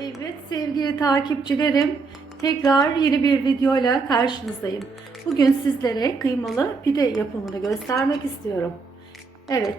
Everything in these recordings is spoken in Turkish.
Evet sevgili takipçilerim tekrar yeni bir videoyla karşınızdayım. Bugün sizlere kıymalı pide yapımını göstermek istiyorum. Evet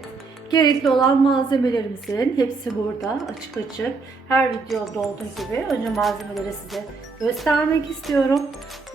gerekli olan malzemelerimizin hepsi burada açık açık. Her videoda olduğu gibi önce malzemeleri size göstermek istiyorum.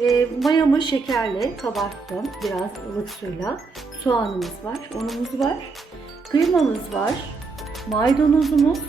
E, mayamı şekerle kabarttım biraz ılık suyla. Soğanımız var, unumuz var, kıymamız var, maydanozumuz,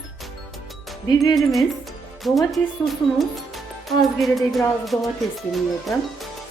biberimiz, domates sosumuz, az geride biraz domates yedim.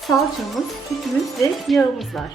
Salçamız, sütümüz ve yağımız var.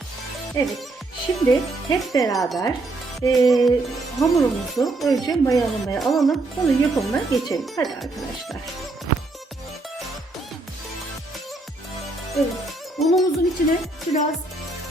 Evet, şimdi hep beraber eee, hamurumuzu önce mayalamaya alalım. Onun yapımına geçelim. Hadi arkadaşlar. Evet, unumuzun içine biraz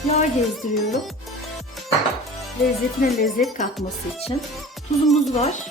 yağ gezdiriyorum. Lezzetine lezzet katması için. Tuzumuz var.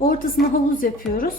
Ortasına havuz yapıyoruz.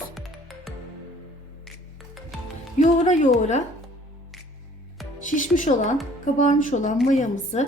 Yoğura yoğura şişmiş olan, kabarmış olan mayamızı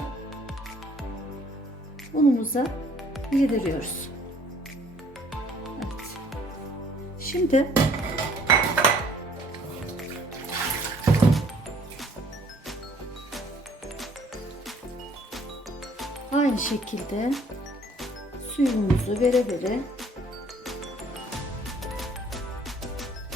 unumuza yediriyoruz. Evet. Şimdi aynı şekilde suyumuzu vere vere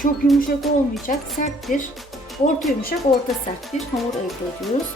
çok yumuşak olmayacak sert bir orta yumuşak orta sert bir hamur elde ediyoruz.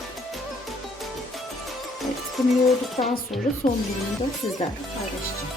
Evet bunu yoğurduktan sonra son durumunu da sizlerle paylaşacağım.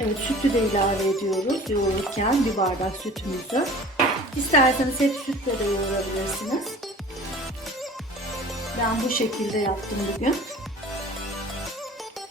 Evet. Sütü de ilave ediyoruz yoğururken bir bardak sütümüzü. İsterseniz hep sütle de yoğurabilirsiniz. Ben bu şekilde yaptım bugün.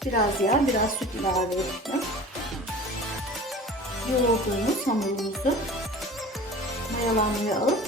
Biraz yağ, biraz süt ilave ettim yoğurduğumuz hamurumuzu mayalanmaya alıp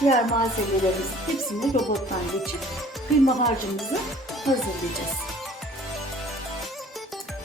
diğer malzemelerimizin hepsini robottan geçip kıyma harcımızı hazırlayacağız.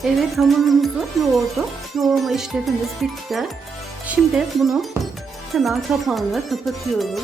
Evet hamurumuzu yoğurduk. Yoğurma işlemimiz bitti. Şimdi bunu hemen kapağını kapatıyoruz.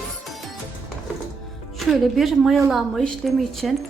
Şöyle bir mayalanma işlemi için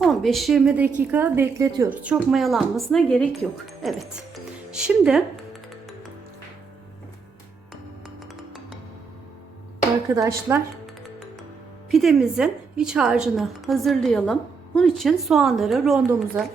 15-20 dakika bekletiyoruz. Çok mayalanmasına gerek yok. Evet. Şimdi arkadaşlar pidemizin iç harcını hazırlayalım. Bunun için soğanları rondomuza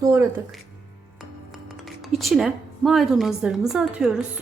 doğradık. İçine maydanozlarımızı atıyoruz.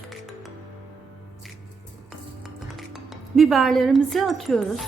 Biberlerimizi atıyoruz.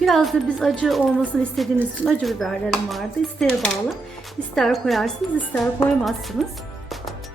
Biraz da biz acı olmasını istediğimiz için acı biberlerim vardı. İsteğe bağlı. İster koyarsınız ister koymazsınız.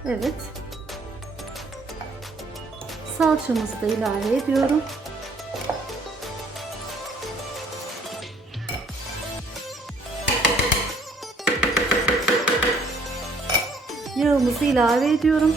Evet. Salçamızı da ilave ediyorum. Yağımızı ilave ediyorum.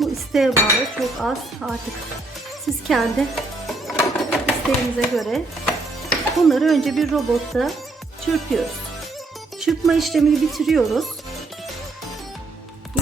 Bu isteğe bağlı çok az artık siz kendi isteğinize göre bunları önce bir robotta çırpıyoruz. Çırpma işlemini bitiriyoruz.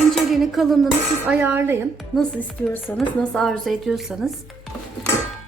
İnceliğini kalınlığını siz ayarlayın. Nasıl istiyorsanız, nasıl arzu ediyorsanız.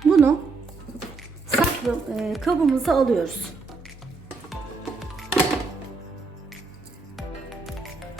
Bunu saklı e, kabımıza alıyoruz.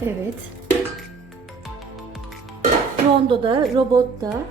Evet. Rondoda, robotta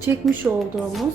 çekmiş olduğumuz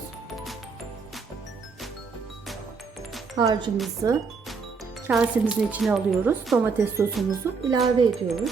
harcımızı kasemizin içine alıyoruz. Domates sosumuzu ilave ediyoruz.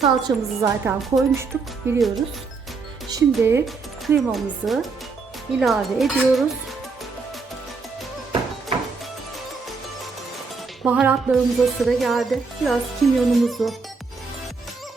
Salçamızı zaten koymuştuk biliyoruz. Şimdi kıymamızı ilave ediyoruz. Baharatlarımıza sıra geldi. Biraz kimyonumuzu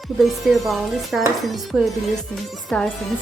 bu da isteğe bağlı. İsterseniz koyabilirsiniz, isterseniz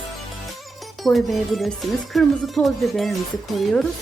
koymayabilirsiniz. Kırmızı toz biberimizi koyuyoruz.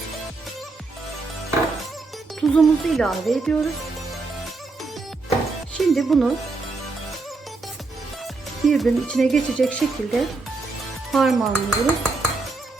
Tuzumuzu ilave ediyoruz. Şimdi bunu birbirinin içine geçecek şekilde harmanlıyoruz.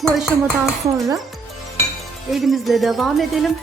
Bu aşamadan sonra elimizle devam edelim.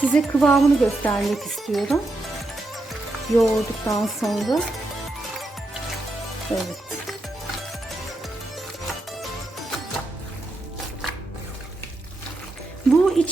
Size kıvamını göstermek istiyorum. Yoğurduktan sonra. Evet.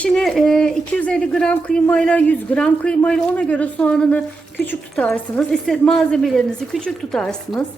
İçine e, 250 gram kıymayla 100 gram kıymayla ona göre soğanını küçük tutarsınız. İste, malzemelerinizi küçük tutarsınız.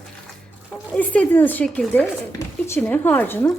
İstediğiniz şekilde içine harcını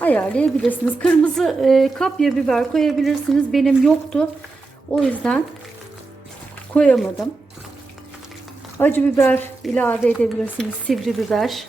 ayarlayabilirsiniz. Kırmızı e, kapya biber koyabilirsiniz. Benim yoktu. O yüzden koyamadım. Acı biber ilave edebilirsiniz. Sivri biber.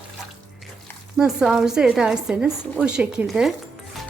Nasıl arzu ederseniz o şekilde.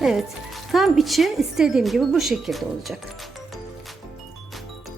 Evet. Tam içi istediğim gibi bu şekilde olacak.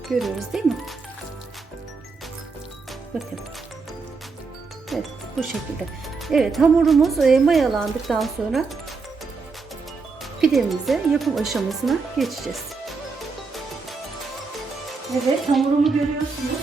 Görüyoruz değil mi? Bakın. Evet bu şekilde. Evet hamurumuz e, mayalandıktan sonra pidemize yapım aşamasına geçeceğiz. Evet hamurumu görüyorsunuz.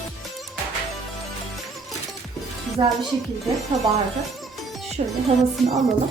Güzel bir şekilde kabardı. Şöyle havasını alalım.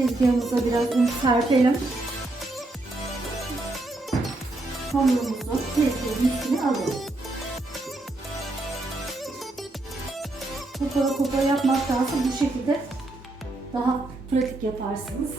Tezgahımıza biraz un serpelim. Hamurumuzu tezgahın üstüne alalım. Kopara kopara yapmaktansa bu şekilde daha pratik yaparsınız.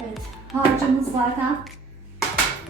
Evet, harcımız zaten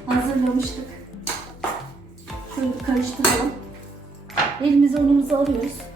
hazırlamıştık. Şöyle karıştıralım. Elimize unumuzu alıyoruz.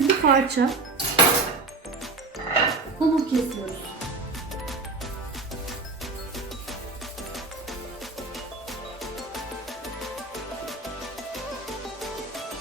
Şöyle bir parça hamur kesiyoruz.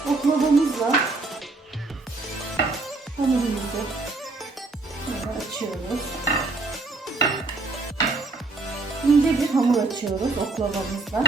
Oklavamızla hamurumuzu böyle açıyoruz. İnce bir hamur açıyoruz oklavamızla.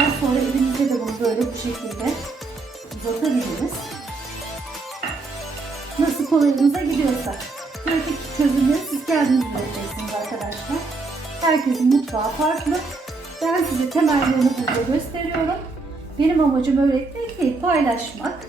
Daha sonra elimizde de bunu böyle bu şekilde uzatabiliriz. Nasıl kolayınıza gidiyorsa. Pratik çözümleri siz kendiniz bulabilirsiniz arkadaşlar. Herkesin mutfağı farklı. Ben size temellerini burada gösteriyorum. Benim amacım öğretmek değil, paylaşmak.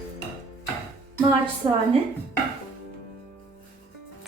Naçizane.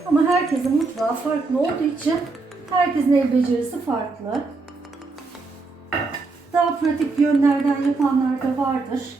Ama herkesin mutfağı farklı olduğu için herkesin el becerisi farklı. Daha pratik yönlerden yapanlar da vardır.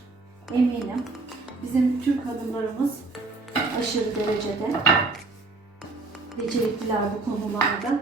Eminim. Bizim Türk hanımlarımız aşırı derecede becerikliler bu konularda.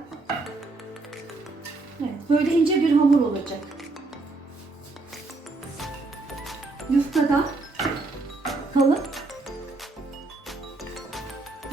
Evet, böyle ince bir hamur olacak. Yufkada kalın,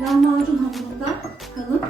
lahmacun hamurunda kalın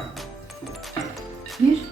bir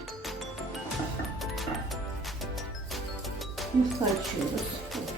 yufka açıyoruz. Evet.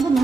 Bunu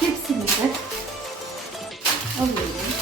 tepsimize alıyoruz.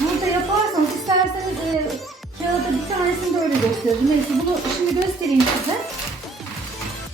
Burada yaparsanız isterseniz e, kağıda bir tanesini de öyle gösteririm. Neyse bunu şimdi göstereyim size.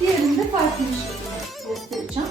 Diğerini de farklı bir şekilde göstereceğim.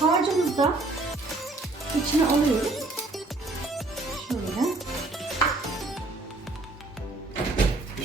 Harcımızı da içine alıyoruz.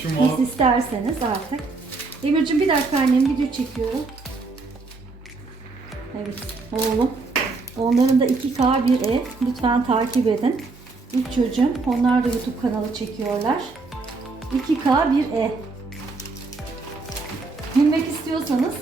Şimdi o Siz isterseniz artık. Emir'cim bir dakika annem video çekiyorum. Evet oğlum. Onların da 2K 1E. Lütfen takip edin. Üç çocuğum. Onlar da YouTube kanalı çekiyorlar. 2K 1E. Bilmek istiyorsanız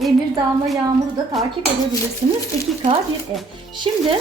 Emir, Damla, Yağmur'u da takip edebilirsiniz. 2K 1E. Şimdi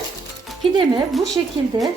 pidemi bu şekilde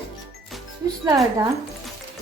üstlerden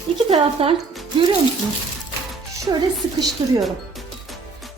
iki taraftan görüyor musunuz? Şöyle sıkıştırıyorum.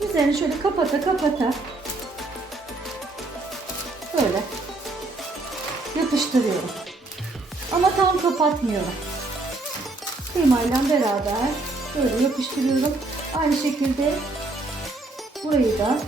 Üzerini şöyle kapata kapata böyle yapıştırıyorum. Ama tam kapatmıyorum. Kıymayla beraber böyle yapıştırıyorum. Aynı şekilde burayı da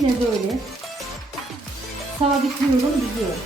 yine böyle sabitliyorum, düzüyorum.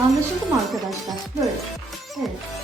Anlaşıldı mı arkadaşlar? Böyle. Evet.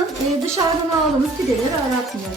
İnanın e, dışarıdan aldığımız pideleri aratmıyor.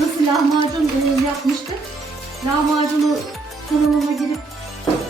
Nasıl lahmacun e, yapmıştık? Lahmacunu kanalıma girip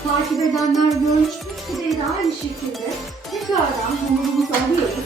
takip edenler görmüştür. Pideyi de aynı şekilde tekrardan hamurumuzu alıyoruz.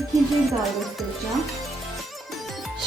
İkinciyi daha göstereceğim.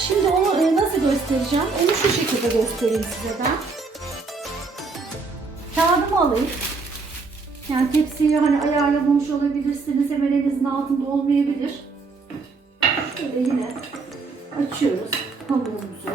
Şimdi onu e, nasıl göstereceğim? Onu şu şekilde göstereyim size ben. Kağıdımı alayım. Yani tepsiyi hani ayarlamamış olabilirsiniz. Hemen elinizin altında olmayabilir. Şöyle yine açıyoruz hamurumuzu.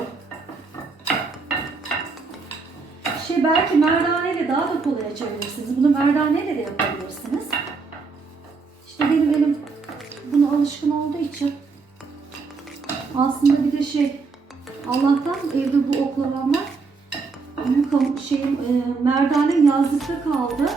Şey belki merdaneyle daha da kolay açabilirsiniz. Bunu merdaneyle de yapabilirsiniz. İşte benim elim buna alışkın olduğu için aslında bir de şey Allah'tan evde bu. Bu kam- şeyim e, merdanem yazlıkta kaldı.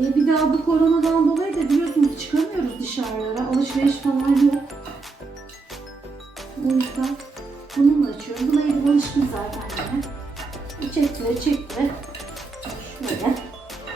E, bir daha bu koronadan dolayı da biliyorsunuz çıkamıyoruz dışarılara. Alışveriş falan yok. O bununla açıyorum. Buna elim alışkın zaten yine. Çektire çektire. Şöyle.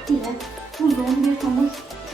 Yine uzun bir hamur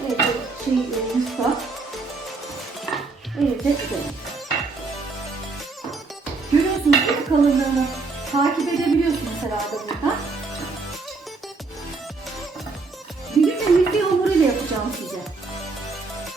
evde şey yufka. Evde edelim. Görüyorsunuz mi kalınlığını? Takip edebiliyorsunuz herhalde burada. Bir gün de milli hamuruyla yapacağım size.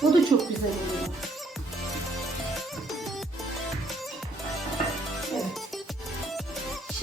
O da çok güzel oluyor.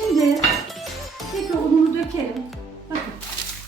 Şimdi tekrar ununu dökelim. Bakın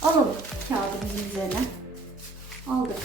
alalım kağıdımızın üzerine. Aldık.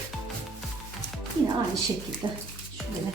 Yine aynı şekilde şöyle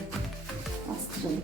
bastıralım.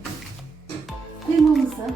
Kıymamızı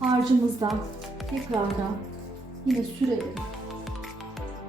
harcımızdan tekrardan yine sürelim.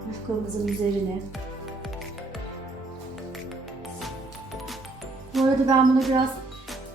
Yufkamızın üzerine. Bu arada ben buna biraz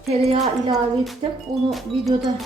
tereyağı ilave ettim. Onu videoda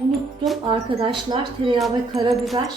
unuttum arkadaşlar. Tereyağı ve karabiber.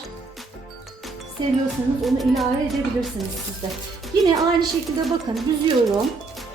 Seviyorsanız onu ilave edebilirsiniz siz de. Yine aynı şekilde bakın büzüyorum.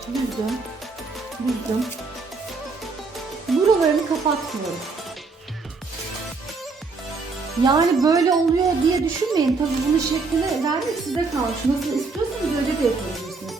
Büzdüm. Büzdüm. Buralarını kapatmıyorum. Yani böyle oluyor diye düşünmeyin. Tabii bunun şeklini vermek size kalmış. Nasıl istiyorsanız öyle de yapabilirsiniz.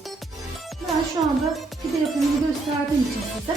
Ben şu anda pide yapımını gösterdiğim için size.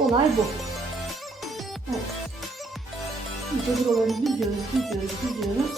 Olay bu. Evet. İyice buralarını düzüyoruz, düzüyoruz, düzüyoruz.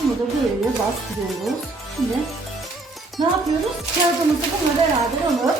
Bunu da böyle bastırıyoruz. Şimdi ne yapıyoruz? Kağıdımızı bununla beraber onu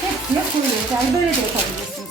tepsiye koyuyoruz. Yani böyle de yapabilirsiniz.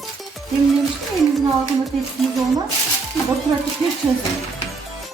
Demin demiştim elinizin altında tepsiniz olmaz. Bu da pratik bir çözüm.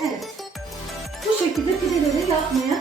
Evet. Bu şekilde pideleri yapmaya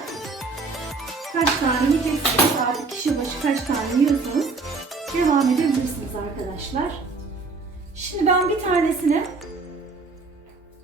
kaç tane yiyeceksiniz artık kişi başı kaç tane yiyorsanız devam edebilirsiniz arkadaşlar. Şimdi ben bir tanesine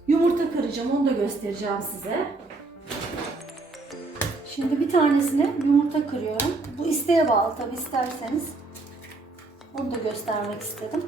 yumurta kıracağım. Onu da göstereceğim size. Şimdi bir tanesine yumurta kırıyorum. Bu isteğe bağlı tabi isterseniz. Onu da göstermek istedim.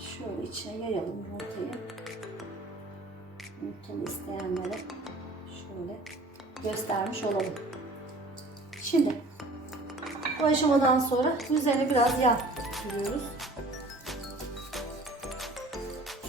Şöyle içine yayalım yumurtayı. Yumurtalı isteyenlere şöyle göstermiş olalım. Şimdi bu aşamadan sonra üzerine biraz yağ sürüyoruz.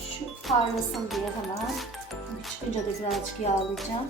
Şu parlasın diye hemen. Çıkınca da birazcık yağlayacağım.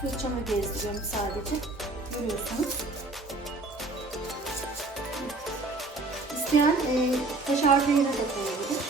Fırçamı gezdiriyorum sadece. Görüyorsunuz. İsteyen e, kaşar peyniri de koyabilir.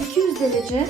...200 derece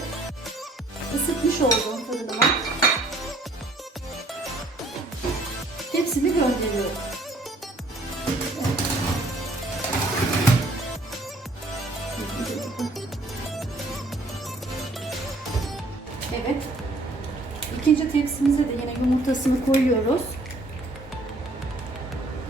İkinci tepsimize de yine yumurtasını koyuyoruz.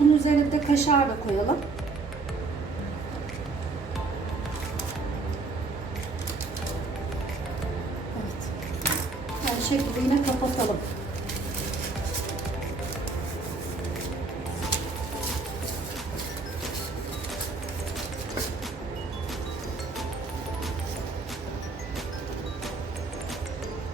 Bunun üzerine de kaşar da koyalım.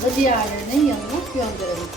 Bunu da diğerlerinin yanına gönderelim.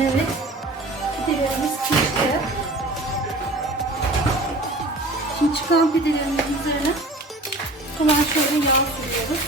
Evet. Pidelerimiz pişti. çıkan pidelerimizin üzerine hemen şöyle yağ sürüyoruz.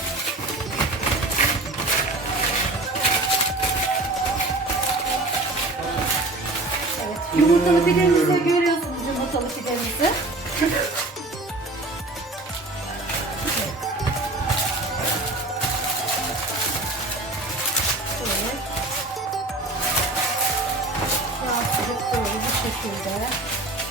Evet, yumurtalı pidemizi görüyorsunuz yumurtalı pidemizi.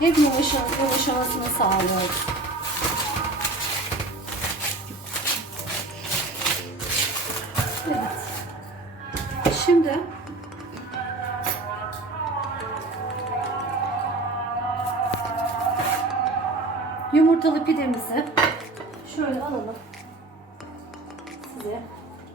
Hem yumuşa, yumuşamasını sağlıyoruz. Evet. Şimdi yumurtalı pidemizi şöyle alalım. Size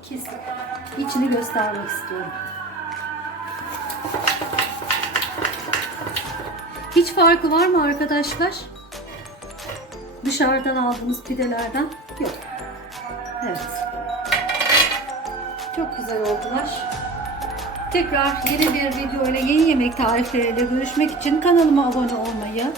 kesip içini göstermek istiyorum. Farkı var mı arkadaşlar? Dışarıdan aldığımız pidelerden? Yok. Evet. Çok güzel oldular. Tekrar yeni bir video ile yeni yemek tarifleriyle görüşmek için kanalıma abone olmayı,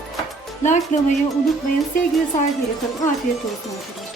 likelamayı unutmayın. Sevgili saygıyla kalın. Afiyet olsun arkadaşlar.